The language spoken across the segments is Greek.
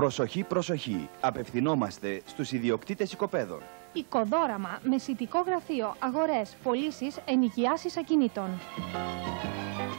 Προσοχή, προσοχή. Απευθυνόμαστε στους ιδιοκτήτες οικοπαίδων. Οικοδόραμα, μεσητικό γραφείο, αγορές, πωλήσεις, ενοικιάσεις ακινήτων.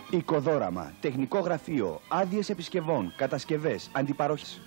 Οικοδόραμα, τεχνικό γραφείο, άδειες επισκευών, κατασκευές, αντιπαροχές.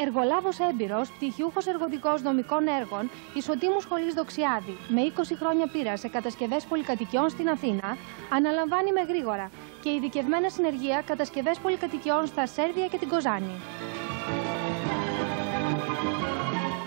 Εργολάβος έμπειρος, πτυχιούχος εργοδικός δομικών έργων, ισοτήμου σχολής Δοξιάδη, με 20 χρόνια πείρας σε κατασκευές πολυκατοικιών στην Αθήνα, αναλαμβάνει με γρήγορα και ειδικευμένα συνεργεία κατασκευές πολυκατοικιών στα Σέρβια και την Κοζάνη.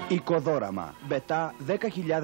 Οικοδόραμα. Μπετά 10.000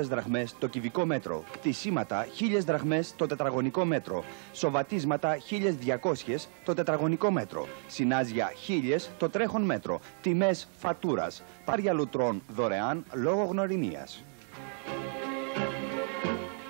δραχμές το κυβικό μέτρο. Κτισήματα 1.000 δραχμές το τετραγωνικό μέτρο. Σοβατίσματα 1.200 το τετραγωνικό μέτρο. Συνάζια 1.000 το τρέχον μέτρο. Τιμές φατούρας. Πάρια λουτρών δωρεάν λόγω γνωριμίας.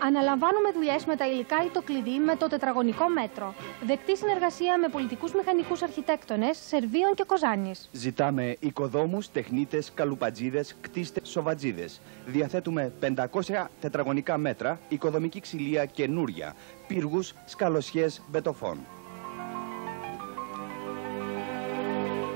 Αναλαμβάνουμε δουλειές με τα υλικά ή το κλειδί με το τετραγωνικό μέτρο. Δεκτή συνεργασία με πολιτικούς μηχανικούς αρχιτέκτονες Σερβίων και Κοζάνης. Ζητάμε οικοδόμους, τεχνίτες, καλουπατζίδες, κτίστες, σοβατζίδες. Διαθέτουμε 500 τετραγωνικά μέτρα, οικοδομική ξυλία καινούρια, πύργους, σκαλοσιέ, μπετοφών.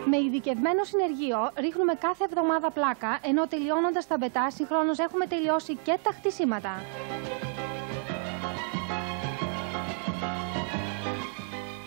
Με ειδικευμένο συνεργείο ρίχνουμε κάθε εβδομάδα πλάκα, ενώ τελειώνοντας τα μπετά, συγχρόνως έχουμε τελειώσει και τα χτισήματα.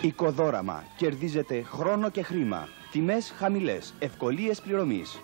Οικοδόραμα. Κερδίζετε χρόνο και χρήμα. Τιμές χαμηλές. Ευκολίες πληρωμής.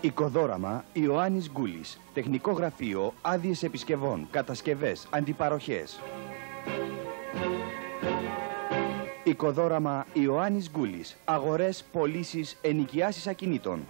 Οικοδόραμα Ιωάννης Γκούλης. Τεχνικό γραφείο, άδειες επισκευών, κατασκευές, αντιπαροχές. Οικοδόραμα Ιωάννης Γκούλης. Αγορές, πωλήσεις, ενοικιάσεις ακινήτων.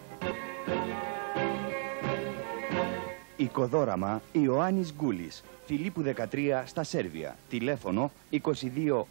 Οικοδόραμα Ιωάννης Γκούλης. Φιλίππου 13 στα Σέρβια. Τηλέφωνο 22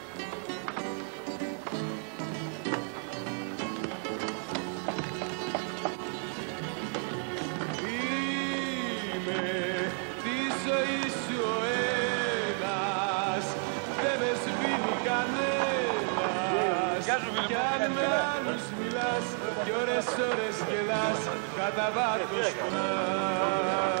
Κι αν με άλλους μιλάς Κι ώρες ώρες γελάς Κατά βάθος πονάς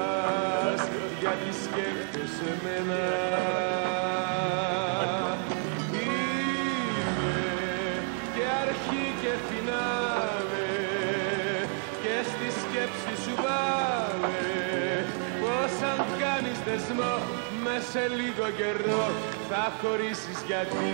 Γιατί σκέφτεσαι εμένα Είμαι και αρχή και φινάλε και στη σκέψη σου βάλε πως αν κάνεις δεσμό με σε λίγο καιρό θα χωρίσεις γιατί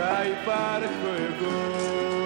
θα υπάρχω εγώ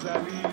σου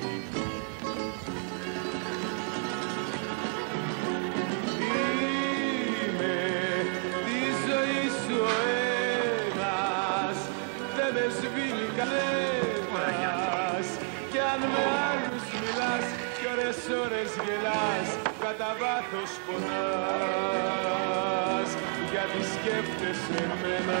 σκέφτεσαι εμένα.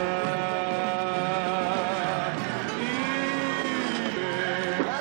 Είμαι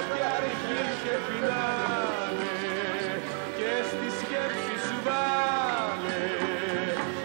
και αρχή και φινάλε και στη σκέψη σου βάλε.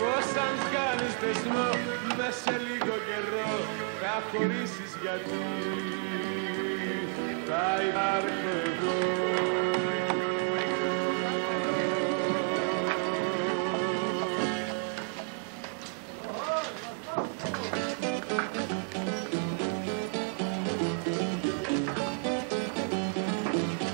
Πως αν κάνεις δεσμό μες σε λίγο καιρό θα χωρίσεις γιατί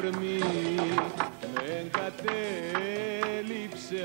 αφορμή με εγκατέλειψε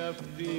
αυτή.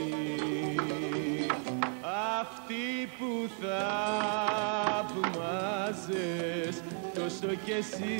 Αυτή που θαυμάζες τόσο κι εσύ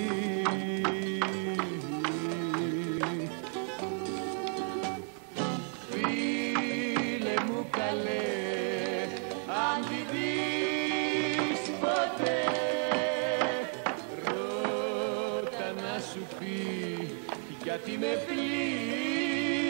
γιατί με πλήγωσε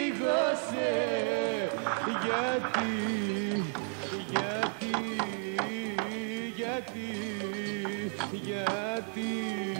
γιατί, γιατί, γιατί, γιατί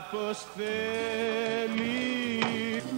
πως θέλει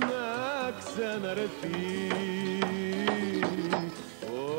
να ξαναρθεί.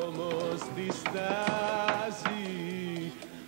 Όμως διστάζει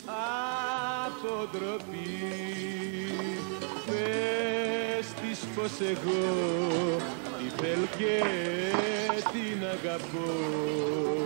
από ντροπή Πες της πως εγώ τη θέλω και την αγαπώ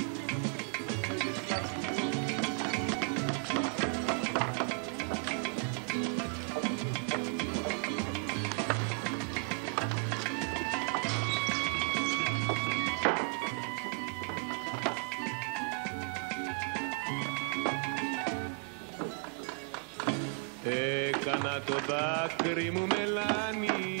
Έκανα το δάκρυ μου μελάνι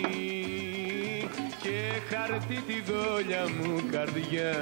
και χαρτί τη δόλια μου καρδιά.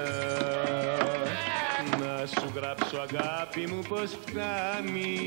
Να σου γράψω αγάπη μου πως φτάνει.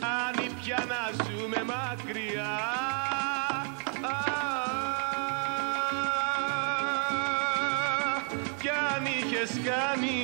Αν πια να ζούμε μακριά. Α, κι αν είχες κάνει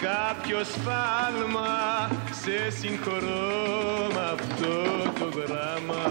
κάποιο σφάλμα σε συγχωρώ με αυτό το γράμμα.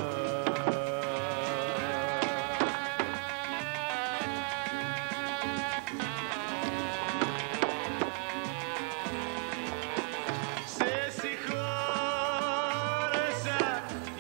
Σε συγχώρεσα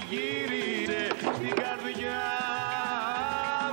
γύρισε την καρδιά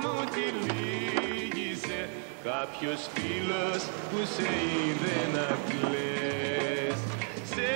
μου τη λύγησε κάποιος φίλος που σε είδε να κλαις. Σε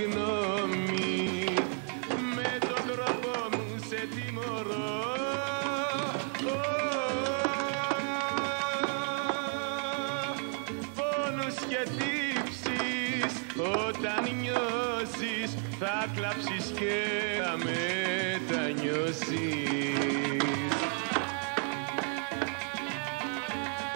ignore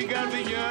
την καρδιά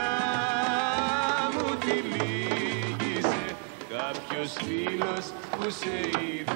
μου τη λίγησε κάποιος φίλος που σε είδε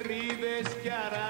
incríveis que hará.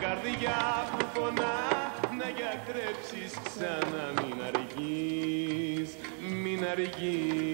καρδιά που φωνά! να για ξανά μην αργείς, μην αργείς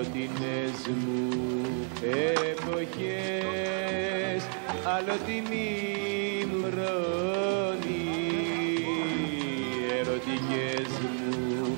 αλλοτινές ναι, μου εποχές αλλοτινή μρόνη ερωτικές μου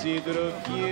συντροφιές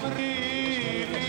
φρύδι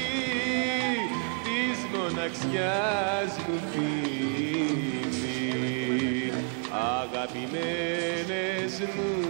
της μοναξιάς μου φίλη. Αγαπημένες μου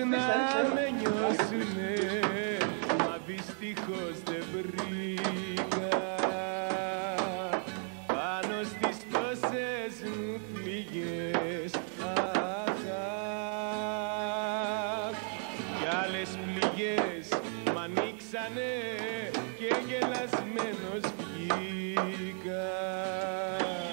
tonight.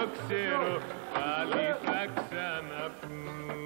Το ξέρω Πάλι θα ξαναπούν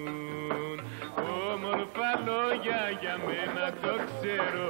Όμορφα λόγια για μένα το ξέρω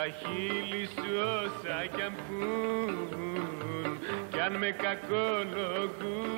Τα χείλη σου όσα κι αν πούν Κι αν με κακολογούν.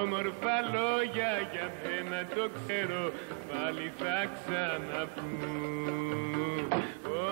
Όμορφα λόγια για μένα το ξέρω Πάλι θα ξαναπούν.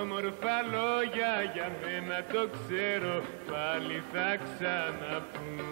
Όμορφα λόγια για μένα το ξέρω Πάλι θα ξαναπούν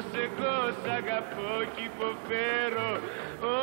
Κι όμως εγώ σ' αγαπώ κι υποφέρω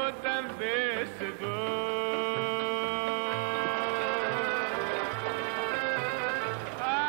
Όταν δεν σε δω.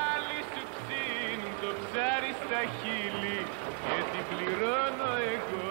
Άλλοι σου ψήνουν το ψάρι στα χείλη Και τι πληρώνω εγώ.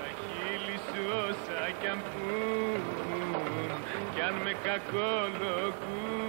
Τα χείλη σου όσα κι αν πούν Κι αν με κακολογούν.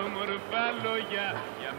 Όμορφα λόγια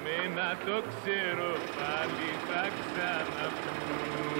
για μένα το ξέρω Πάλι θα ξαναπούν.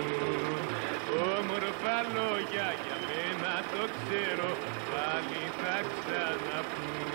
Όμορφα λόγια για μένα το ξέρω Πάλι θα ξαναπούν.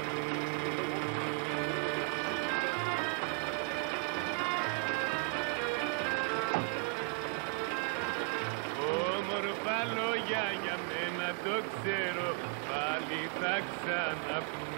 Όμορφα λόγια για μένα το ξέρω Πάλι θα ξαναπούν.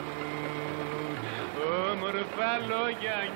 Όμορφα λόγια για μένα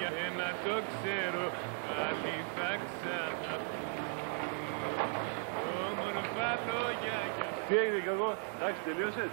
το ξέρω Πάλι θα ξαναπούν Όμορφα λόγια για Τι έγινε κι εγώ, εντάξει τελείωσες;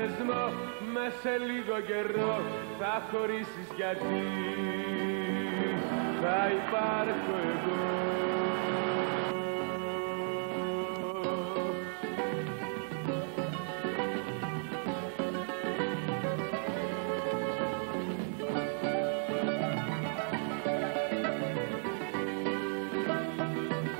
δεσμό Μα σε λίγο καιρό θα χωρίσεις γιατί. Θα υπάρχω εγώ.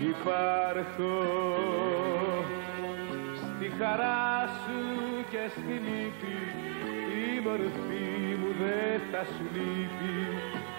Υπάρχω χαρά σου και στη λύπη η μορφή μου δεν θα σου λείπει.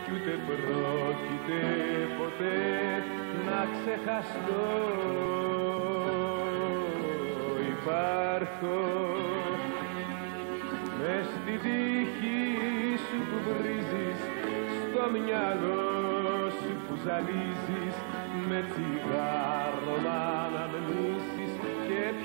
Κι ούτε πρόκειται ποτέ να ξεχαστώ. Υπάρχω μες στη τύχη σου που βρίζεις στο μυαλό σου που ζαλίζεις με τσιγάρο να αναμνήσεις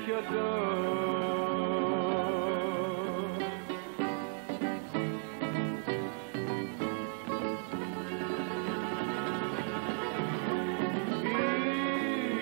και πιωτό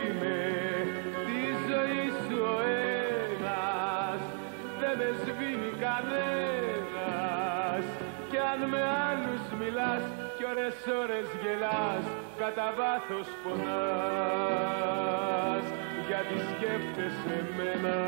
Είμαι τη ζωή σου ο ένας δεν με σβήνει κανένας. Κι αν με άλλους μιλάς κι ώρες ώρες γελάς κατά βάθος πονάς γιατί σκέφτεσαι εμένα.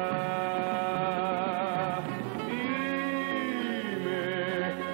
Είμαι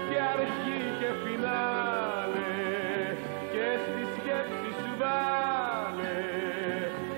και αρχή και φινάλε και στη σκέψη σου βάλε.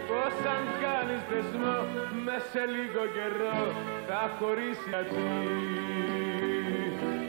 Πως αν κάνεις δεσμό με σε λίγο καιρό θα χωρίσει γιατί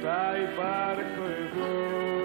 θα υπάρχω εγώ